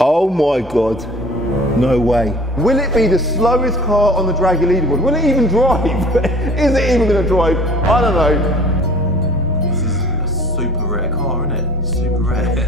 Oh my God. No way. Will it be the slowest car on the Dragy leaderboard? Will it even drive? Is it even going to drive? I don't know. This is a super rare car, isn't it? Super rare.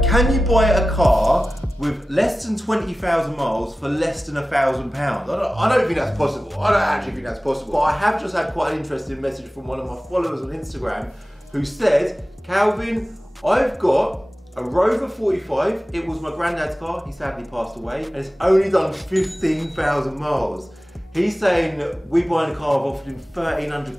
Can you buy a car with less than 20,000 miles for less than a thousand pounds? I don't think that's possible. I don't actually think that's possible. But I have just had quite an interesting message from one of my followers on Instagram who said, Calvin, I've got a Rover 45. It was my granddad's car. He sadly passed away. And it's only done 15,000 miles. He's saying that we buying a car, I've offered him 1,300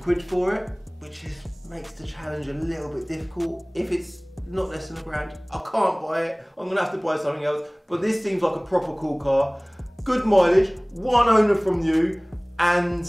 quid for it, which is makes the challenge a little bit difficult. If it's not less than a grand, I can't buy it. I'm gonna have to buy something else. But this seems like a proper cool car. Good mileage, one owner from you, and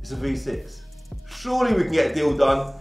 it's a V6. Surely we can get a deal done.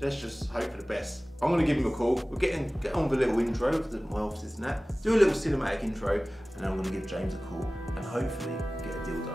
Let's just hope for the best. I'm gonna give him a call. We're getting get on with a little intro because my office and that. Do a little cinematic intro, and then I'm gonna give James a call and hopefully get a deal done.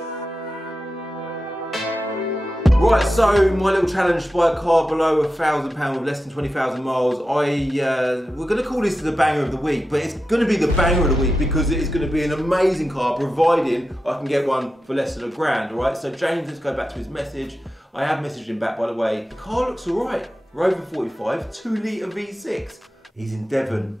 Right, so my little challenge to buy a car below a thousand pound with less than twenty thousand miles. I uh, we're going to call this the banger of the week, but it's going to be the banger of the week because it is going to be an amazing car, providing I can get one for less than a grand. All right, so James, let's go back to his message. I have messaged him back, by the way. The car looks all right. Rover 45, two litre V6. He's in Devon.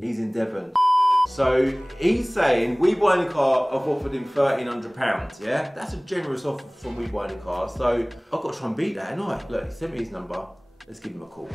He's in Devon. So he's saying we buying a car, I've offered him £1,300, yeah? That's a generous offer from we buying a car. So I've got to try and beat that, ain't I? Look, he sent me his number. Let's give him a call.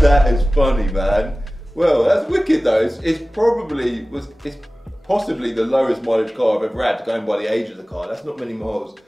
That is funny, man. Well, that's wicked though. It's, it's probably was it's possibly the lowest mileage car I've ever had, going by the age of the car. That's not many miles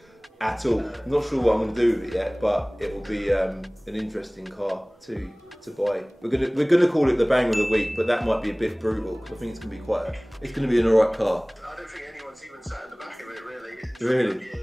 at all. I'm not sure what I'm going to do with it yet, but it will be um, an interesting car to to buy. We're gonna we're gonna call it the bang of the week, but that might be a bit brutal because I think it's gonna be quite. A, it's gonna be an alright car. I don't think anyone's even sat in the back of it really. It's Really?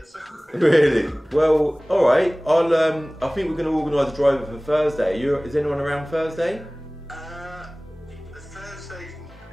Really? Well, all right. I'll um. I think we're gonna organise a driver for Thursday. You is anyone around Thursday? uh, Thursday,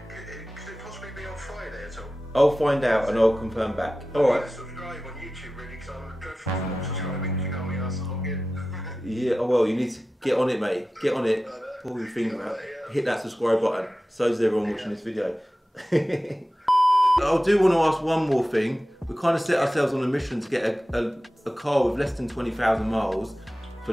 could it, could it possibly be on Friday at all? I'll find out and I'll confirm back. All right. Subscribe on YouTube really because I'm dreadful for subscribing. You know me, I log in. Yeah. Oh, well, you need to get on it, mate. Get on it. Pull your finger out. Hit that subscribe button. So's everyone watching this video. I do want to ask one more thing. We kind of set ourselves on a mission to get a, a, a car with less than 20,000 miles for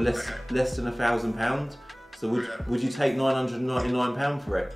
less less than a thousand pounds. So would would you take 999 pound for it?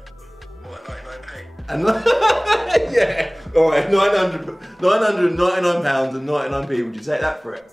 What, 99p? And yeah, all right, 900, 999 pounds and 99p. Would you take that for it?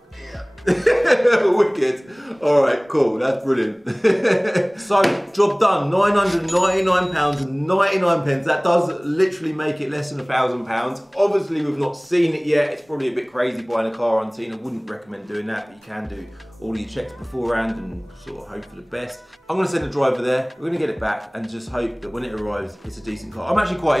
Yeah. Wicked. All right, cool. That's brilliant. so, job done. Nine hundred ninety-nine pounds and ninety-nine pence. That does literally make it less than a thousand pounds. Obviously, we've not seen it yet. It's probably a bit crazy buying a car unseen. I wouldn't recommend doing that, but you can do all your checks beforehand and sort of hope for the best. I'm gonna send the driver there. We're gonna get it back and just hope that when it arrives, it's a decent car. I'm actually quite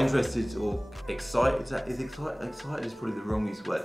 interested or excited. Is that is excited? Excited is probably the wrong use word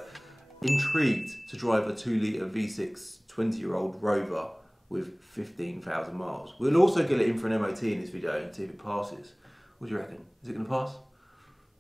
intrigued to drive a 2 litre V6 20 year old Rover with 15,000 miles. We'll also get it in for an MOT in this video and see if it passes. What do you reckon? Is it going to pass?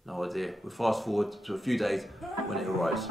No idea. We'll fast forward to a few days when it arrives.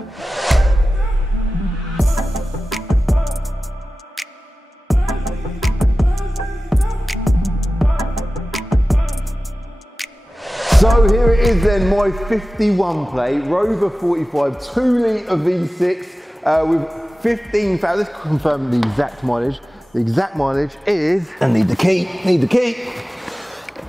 So here it is then, my 51 plate Rover 45 2 litre V6 uh, with 15,000. Let's confirm the exact mileage. The exact mileage is. I need the key. Need the key.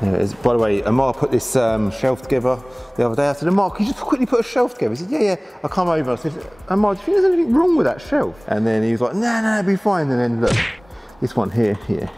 There it is. By the way, Amar put this um, shelf together the other day. I said, Amar, can you just quickly put a shelf together? He said, Yeah, yeah. I come over. I said, Amar, do you think there's anything wrong with that shelf? And then he was like, No, nah, no, nah, it'll be fine. And then look, this one here, here.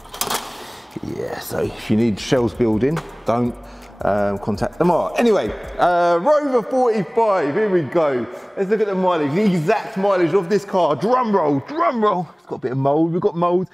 Yeah, so if you need shelves building, don't um, contact them all. Anyway, uh, Rover 45, here we go. Let's look at the mileage, the exact mileage of this car. Drum roll, drum roll. It's got a bit of mold, we've got mold.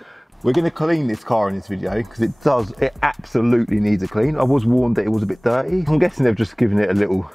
We're gonna clean this car in this video because it does, it absolutely needs a clean. I was warned that it was a bit dirty. I'm guessing they've just given it a little,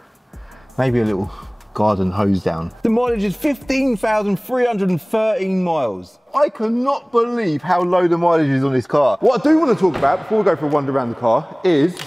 maybe a little garden hose down. The mileage is 15,313 miles. I cannot believe how low the mileage is on this car. What I do want to talk about before we go for a wander around the car is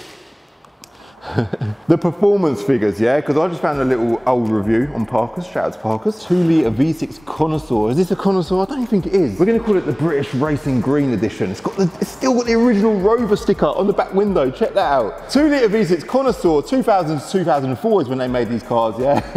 the performance figures, yeah, because I just found a little old review on Parker's. Shout out to Parker's. Two litre V6 connoisseur. Is this a connoisseur? I don't even think it is. We're going to call it the British Racing Green Edition. It's got the, it's still got the original Rover sticker on the back window. Check that out. Two litre V6 connoisseur. 2000 to 2004 is when they made these cars. Yeah,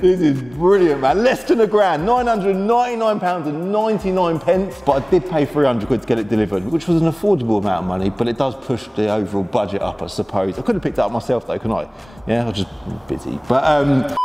this is brilliant, man. Less than a grand, 999 pounds and 99 pence. But I did pay 300 quid to get it delivered, which was an affordable amount of money. But it does push the overall budget up, I suppose. I could have picked it myself though, couldn't I? Yeah, I was just busy. But um.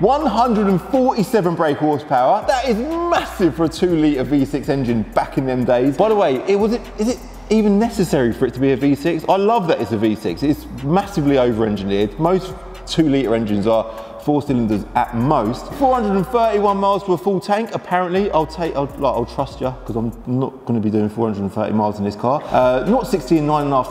147 brake horsepower. That is massive for a two litre V6 engine back in them days. By the way, it was it is it even necessary for it to be a V6? I love that it's a V6. It's massively over engineered. Most two litre engines are four cylinders at most. 431 miles to a full tank. Apparently, I'll take, I'll, like, I'll trust you because I'm not going to be doing 430 miles in this car. Uh, not 60 in nine and a half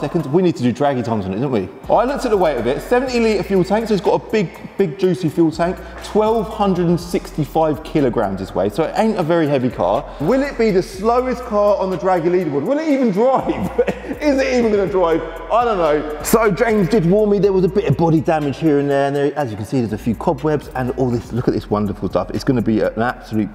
seconds. We need to do Dragy times on it, don't we? I looked at the weight of it. 70 litre fuel tank, so it's got a big, big juicy fuel tank. 1,265 kilograms this way, so it ain't a very heavy car. Will it be the slowest car on the Dragy leaderboard? Will it even drive? Is it even going to drive? I don't know. So James did warn me there was a bit of body damage here and there, and there, as you can see, there's a few cobwebs and all this. Look at this wonderful stuff. It's going to be an absolute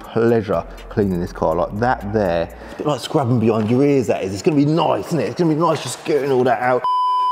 pleasure cleaning this car like that. There, like scrubbing behind your ears. That is. It's going to be nice, isn't it? It's going to be nice just getting all that out.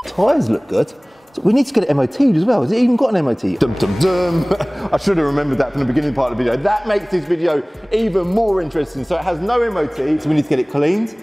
Tires look good. So we need to get it MOT'd as well. Has it even got an MOT? Dum dum dum. I should have remembered that from the beginning part of the video. That makes this video even more interesting. So it has no MOT, so we need to get it cleaned.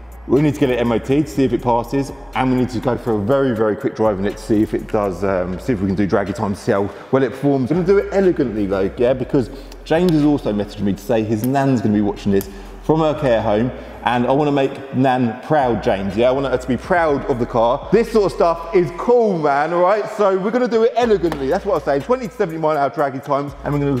We need to get it MOT to see if it passes, and we need to go for a very, very quick drive in it to see if it does, um, see if we can do Dragy time see how well it performs. I'm gonna do it elegantly though, yeah, because James has also messaged me to say his nan's gonna be watching this from her care home, and I wanna make Nan proud, James, yeah? I want her to be proud of the car. This sort of stuff is cool, man, all right? So we're gonna do it elegantly, that's what I'm saying. 20 to 70 mile an hour Dragy times, and we're gonna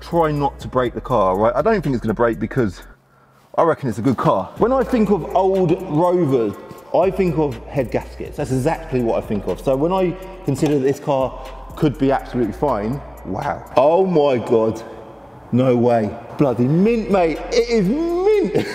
try not to break the car, right? I don't think it's gonna break because I reckon it's a good car. When I think of old Rovers, I think of head gaskets. That's exactly what I think of. So when I consider that this car could be absolutely fine, wow. Oh my God, no way. Bloody mint, mate. It is mint.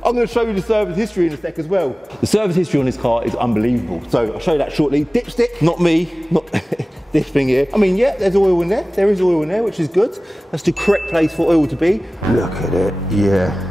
I'm gonna show you the service history in a sec as well. The service history on this car is unbelievable. So I'll show you that shortly. Dipstick, not me, not this thing here. I mean, yeah, there's oil in there. There is oil in there, which is good. That's the correct place for oil to be. Look at it, yeah.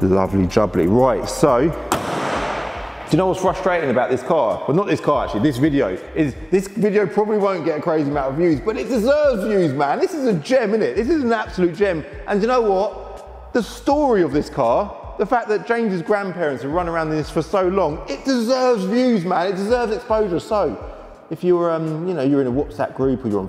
Lovely jubbly. Right, so, do you know what's frustrating about this car? Well, not this car actually, this video. Is This video probably won't get a crazy amount of views, but it deserves views, man. This is a gem, isn't it? This is an absolute gem. And you know what? The story of this car, the fact that James's grandparents have run around in this for so long, it deserves views, man. It deserves exposure. So, if you're, um, you know, you're in a WhatsApp group or you're on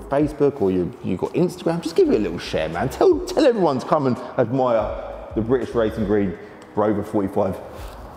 Facebook or you you got Instagram, just give it a little share, man. Tell tell everyone to come and admire the British Racing Green Rover 45.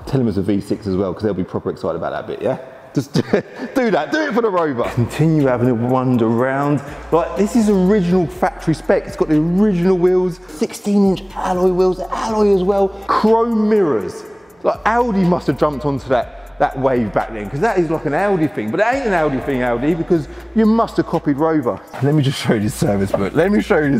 Tell them it's a V6 as well because they'll be proper excited about that bit, yeah. Just do that, do it for the Rover. Continue having a wander around. Like, this is original factory spec. It's got the original wheels, 16 inch alloy wheels, alloy as well, chrome mirrors. Like, Audi must have jumped onto that that wave back then, because that is like an Audi thing, but it ain't an Audi thing, Audi, because you must have copied Rover. Let me just show you the service book. Let me show you the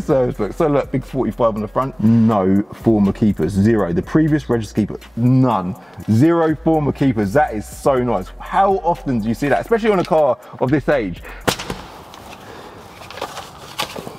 service book. So look, big 45 on the front, no former keepers, zero. The previous register keeper, none. Zero former keepers, that is so nice. How often do you see that, especially on a car of this age?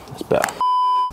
That's better.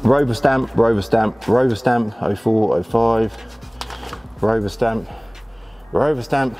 Rover stamp, Rover stamp, Rover stamp, 04, 05, Rover stamp, Rover stamp,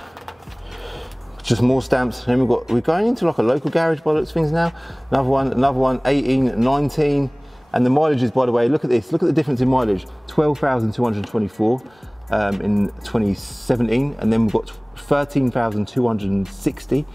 just more stamps. Then we've got, we're going into like a local garage by looks things now. Another one, another one, 18, 19. And the mileages, by the way, look at this. Look at the difference in mileage. 12,224 um, in 2017. And then we've got 13,260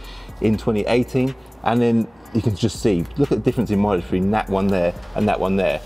in 2018. And then you can just see, look at the difference in mileage between that one there and that one there.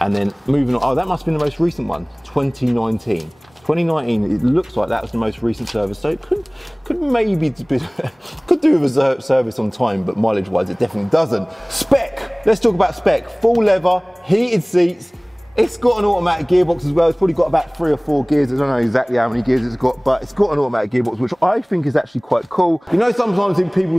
And then moving on, oh, that must have been the most recent one, 2019. 2019, it looks like that was the most recent service, so it could could maybe be, could do a service on time, but mileage-wise, it definitely doesn't. Spec. Let's talk about spec. Full leather, heated seats, it's got an automatic gearbox as well. It's probably got about three or four gears. I don't know exactly how many gears it's got, but it's got an automatic gearbox, which I think is actually quite cool. You know, sometimes people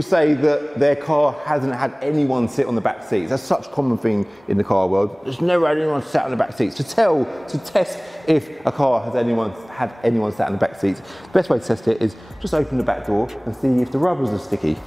say that their car hasn't had anyone sit on the back seats. That's such a common thing in the car world. There's never had anyone sat on the back seats. To tell, to test if a car has anyone had anyone sat in the back seats, the best way to test it is just open the back door and see if the rubbers are sticky.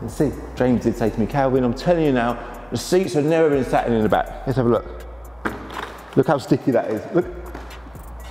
And see, James did say to me, Calvin, I'm telling you now, the seats have never been sat in the back. Let's have a look. Look how sticky that is. Look,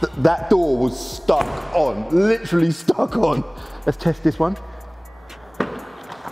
Th- that door was stuck on, literally stuck on. Let's test this one.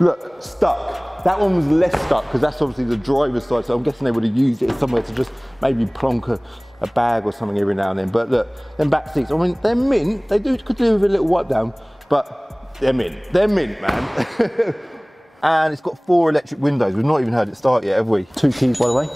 Look, stuck. That one was less stuck because that's obviously the driver's side, so I'm guessing they would have used it somewhere to just maybe plonk a, a bag or something every now and then. But look, them back seats, I mean, they're mint. They do could do with a little wipe down, but they're mint. They're mint, man. and it's got four electric windows. We've not even heard it start yet, have we? Two keys, by the way.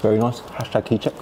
Very nice. Hashtag key check.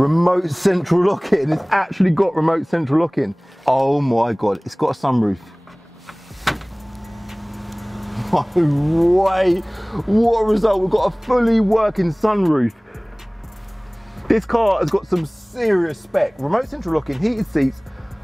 Remote central locking. It's actually got remote central locking. Oh my god, it's got a sunroof. No way. What a result. We've got a fully working sunroof. This car has got some serious spec. Remote central locking, heated seats,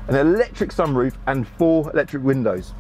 an electric sunroof, and four electric windows.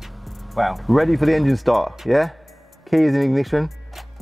Wow. Ready for the engine start, yeah? Key is in ignition.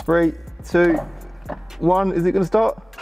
Three, two, one. Is it gonna start?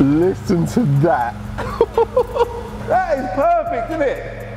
Listen to that. that is perfect, isn't it?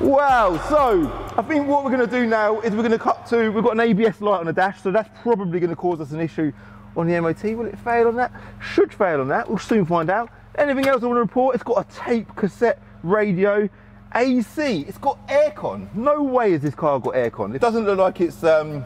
Wow, so I think what we're gonna do now is we're gonna cut to, we've got an ABS light on the dash, so that's probably gonna cause us an issue on the MOT. Will it fail on that? Should fail on that, we'll soon find out. Anything else I wanna report? It's got a tape cassette radio, AC, it's got aircon. No way has this car got aircon. It doesn't look like it's, um,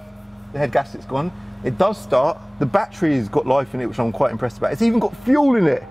the head gasket's gone. It does start, the battery's got life in it, which I'm quite impressed about. It's even got fuel in it.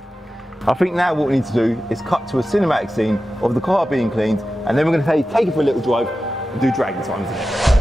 I think now what we need to do is cut to a cinematic scene of the car being cleaned, and then we're going to take, take it for a little drive and do Dragy times in it.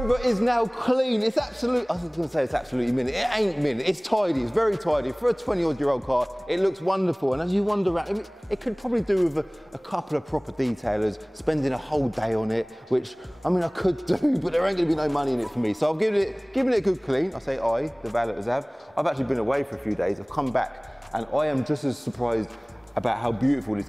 Rover is now clean. It's absolute, I was to say it's absolutely mint. It ain't mint. It's tidy, it's very tidy. For a 20 odd year old car, it looks wonderful. And as you wander around, it, could probably do with a, a couple of proper detailers, spending a whole day on it, which, I mean, I could do, but there ain't to be no money in it for me. So I've given it, given it a good clean. I say I, the valeters have. I've actually been away for a few days. I've come back and I am just as surprised about how beautiful this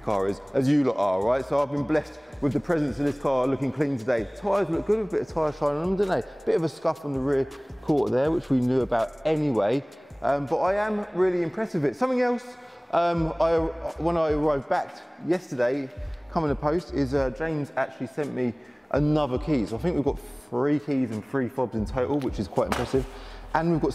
car is as you lot are, right? So I've been blessed with the presence of this car looking clean today. Tyres look good, a bit of tyre shine on them, don't they? Bit of a scuff on the rear quarter there, which we knew about anyway. Um, but I am really impressed with it. Something else, um, I, when I arrived back yesterday, coming to post, is uh, James actually sent me another key. So I think we've got three keys and three fobs in total, which is quite impressive. And we've got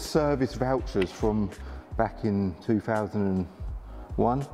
service vouchers from back in 2001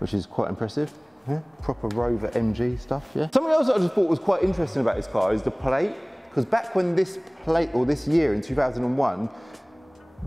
which is quite impressive. Yeah, proper Rover MG stuff, yeah. Something else that I just thought was quite interesting about this car is the plate, because back when this plate, or this year in 2001,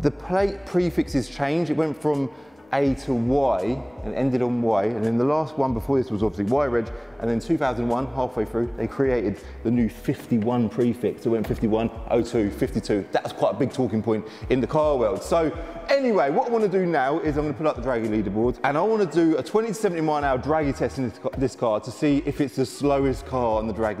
the plate prefixes changed. It went from A to Y and ended on Y. And then the last one before this was obviously Y reg. And then 2001, halfway through, they created the new 51 prefix. So It went 51, 02, 52. That was quite a big talking point in the car world. So anyway, what I want to do now is I'm going to put up the Dragy leaderboard and I want to do a 20 to 70 mile an hour Dragy test in this car, to see if it's the slowest car on the Dragy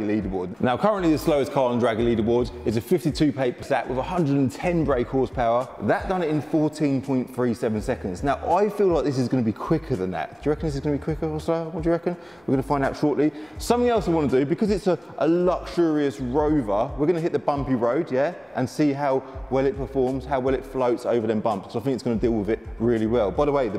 leaderboard. Now currently the slowest car on Dragy leaderboard is a 52 paper Passat with 110 brake horsepower. That done it in 14.37 seconds. Now I feel like this is going to be quicker than that. Do you reckon this is going to be quicker or slower? What do you reckon? We're going to find out shortly. Something else I want to do, because it's a, a luxurious Rover, we're going to hit the bumpy road, yeah, and see how well it performs, how well it floats over them bumps. So I think it's going to deal with it really well. By the way, the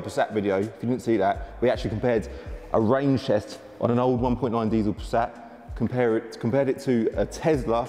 Passat video, if you didn't see that, we actually compared a range test on an old 1.9 diesel Passat, compare it, compared it to a Tesla.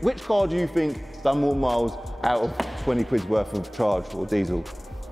Which car do you think done more miles out of 20 quid's worth of charge or diesel?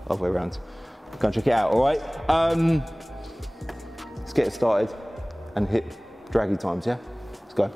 Other way around. Go and check it out, all right? Um, let's get started and hit Dragy times, yeah? Let's go. Do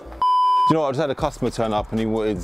you know what, I just had a customer turn up and he wanted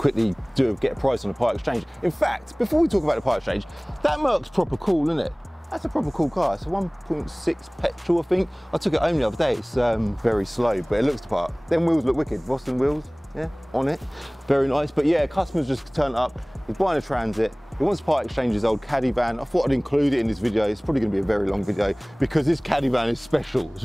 quickly do get a price on a part exchange. In fact, before we talk about the part exchange, that Merc's proper cool, isn't it? That's a proper cool car. It's a 1.6 petrol, I think. I took it home the other day. It's um, very slow, but it looks the part. Them wheels look wicked. Boston wheels, yeah, on it. Very nice. But yeah, customers just turned up. He's buying a Transit. He wants to part old caddy van. I thought I'd include it in this video. It's probably gonna be a very long video because this caddy van is special. It's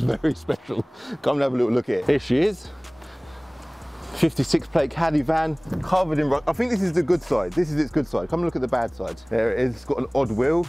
very special. Come and have a little look at it. Here she is. 56 plate caddy van, covered in rust. I think this is the good side. This is its good side. Come and look at the bad side. There it is. It's got an odd wheel.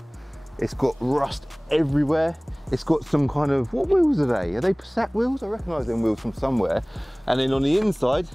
It's got rust everywhere. It's got some kind of, what wheels are they? Are they Passat wheels? I recognise them wheels from somewhere. And then on the inside,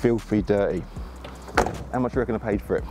filthy dirty. How much do you reckon I paid for it?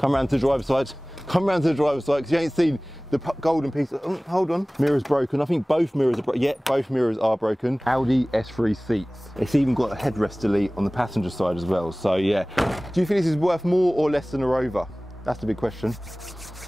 Come around to the driver's side, come round to the driver's side because you ain't seen the golden piece. Oh, hold on, mirror's broken. I think both mirrors are broken. Yeah, both mirrors are broken. Audi S3 seats. It's even got a headrest delete on the passenger side as well. So yeah, do you think this is worth more or less than a Rover? That's the big question.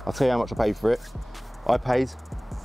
I'll tell you how much I paid for it. I paid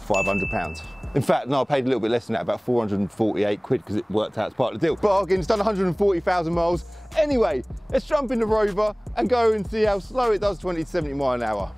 500 pounds. In fact, no, I paid a little bit less than that, about 448 quid because it worked out as part of the deal. Bargain, it's done 140,000 miles. Anyway, let's jump in the Rover and go and see how slow it does 20 to 70 mile an hour.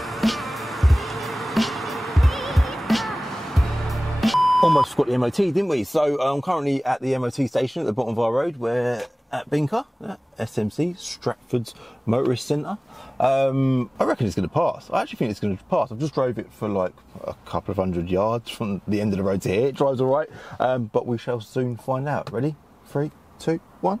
Almost got the MOT, didn't we? So I'm currently at the MOT station at the bottom of our road. We're at Binca, at SMC, Stratford's Motorist Centre. Um, I reckon it's going to pass. I actually think it's going to pass. I've just drove it for like a couple of hundred yards from the end of the road to here. It drives all right, um, but we shall soon find out. Ready? Three, two, one.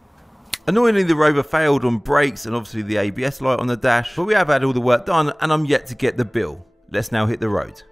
Annoyingly, the Rover failed on brakes and obviously the ABS light on the dash, but we have had all the work done and I'm yet to get the bill. Let's now hit the road.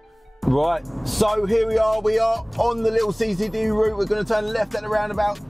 Right, so here we are. We are on the little CCD route. We're going to turn left at the roundabout.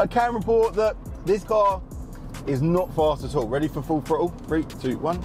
I can report that this car is not fast at all. Ready for full throttle? Three, two, one.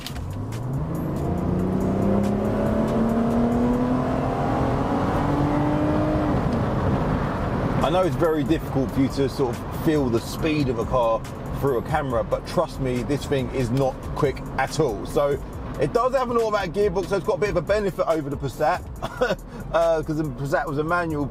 I know it's very difficult for you to sort of feel the speed of a car through a camera, but trust me, this thing is not quick at all. So it does have an automatic gearbox, so it's got a bit of a benefit over the Passat, because uh, the Passat was a manual,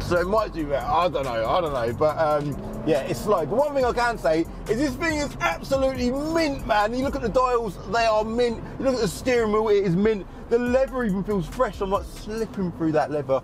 so it might do that. I don't know, I don't know, but um, yeah, it's slow. But one thing I can say is this thing is absolutely mint, man. You look at the dials, they are mint. You look at the steering wheel, it is mint. The leather even feels fresh. I'm like slipping through that leather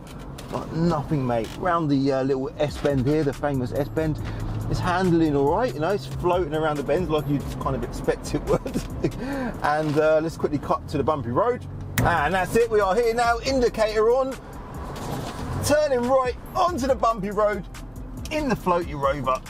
like nothing, mate. Round the uh, little S bend here, the famous S bend, it's handling all right. You know, it's floating around the bends like you'd kind of expect it would. and uh, let's quickly cut to the bumpy road. And that's it. We are here now. Indicator on. Turning right onto the bumpy road in the floaty rover.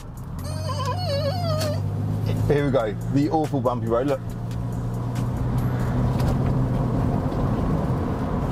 Here we go. The awful bumpy road. Look.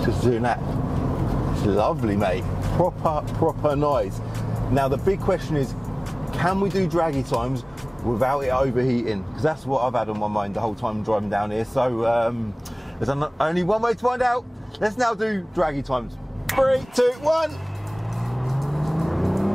Just doing that lovely, mate. Proper, proper nice. Now the big question is, can we do Dragy times without it overheating? Because that's what I've had on my mind the whole time driving down here. So um, there's only one way to find out. Let's now do Dragy times. Three, two, one.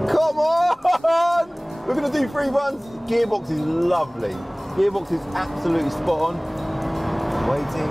Come on! We're gonna do three runs. Gearbox is lovely. Gearbox is absolutely spot on. Waiting.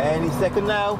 Any second now.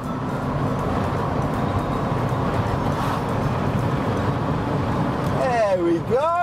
There we go.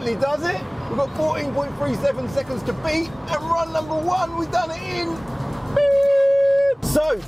Does it. We've got 14.37 seconds to beat. And run number one, we've done it in. So,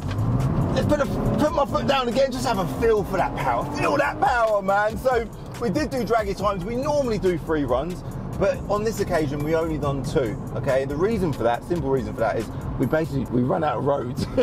let's put, a, put my foot down again, just have a feel for that power. Feel that power, man. So, we did do Dragy times. We normally do three runs. But on this occasion, we only done two. Okay, the reason for that, simple reason for that, is we basically we run out of roads.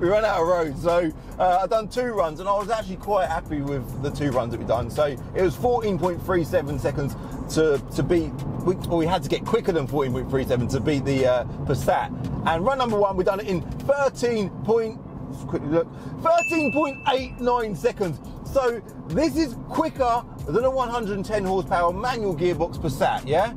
we run out of roads. So uh, I've done two runs, and I was actually quite happy with the two runs that we've done. So it was 14.37 seconds to to beat. We, we had to get quicker than 14.37 to beat the uh, Passat. And run number one, we've done it in 13. Point, quickly look, 13.89 seconds. So this is quicker than a 110 horsepower manual gearbox Passat, yeah?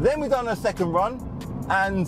Then we've done a second run, and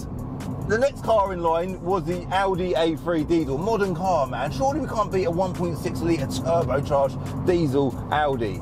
the next car in line was the Audi A3 diesel. Modern car, man. Surely we can't beat a 1.6 litre turbocharged diesel Audi.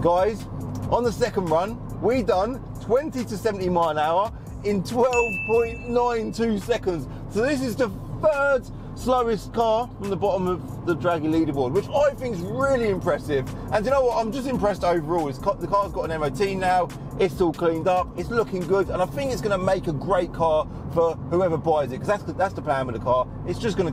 Guys, on the second run, we done 20 to 70 mile an hour in 12.92 seconds. So this is the third slowest car from the bottom of the Dragy leaderboard, which I think is really impressive. And you know what? I'm just impressed overall. It's, the car's got an MOT now. It's all cleaned up. It's looking good, and I think it's going to make a great car for whoever buys it. Because that's that's the plan with the car. It's just going to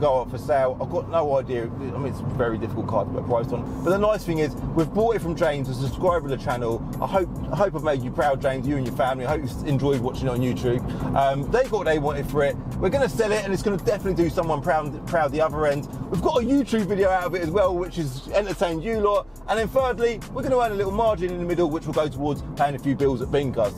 go up for sale. I've got no idea. I mean, it's a very difficult car to put a price on. But the nice thing is, we've bought it from James, a subscriber to the channel. I hope I hope I've made you proud, James. You and your family. I hope you enjoyed watching it on YouTube. Um, they got what they wanted for it. We're going to sell it, and it's going to definitely do someone proud proud the other end. We've got a YouTube video out of it as well, which has entertained you lot. And then thirdly, we're going to earn a little margin in the middle, which will go towards paying a few bills at Binca.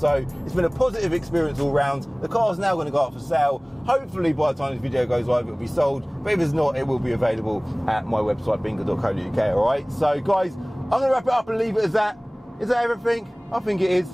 So it's been a positive experience all round. The car's now going to go up for sale. Hopefully by the time this video goes live, it'll be sold. But if it's not, it will be available at my website, binca.co.uk, all right? So guys, I'm gonna wrap it up and leave it as that. Is that everything? I think it is.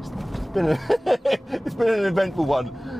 It's been, a it's been an eventful one.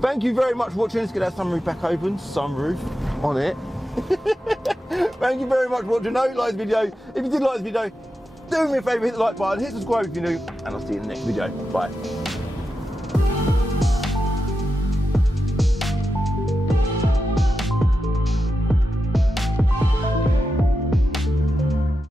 Thank you very much for watching. Let's get that sunroof back open. Sunroof on it. Thank you very much for watching. I hope you liked this video. If you did like this video, do me a favour, hit the like button, hit subscribe if you're new, and I'll see you in the next video. Bye.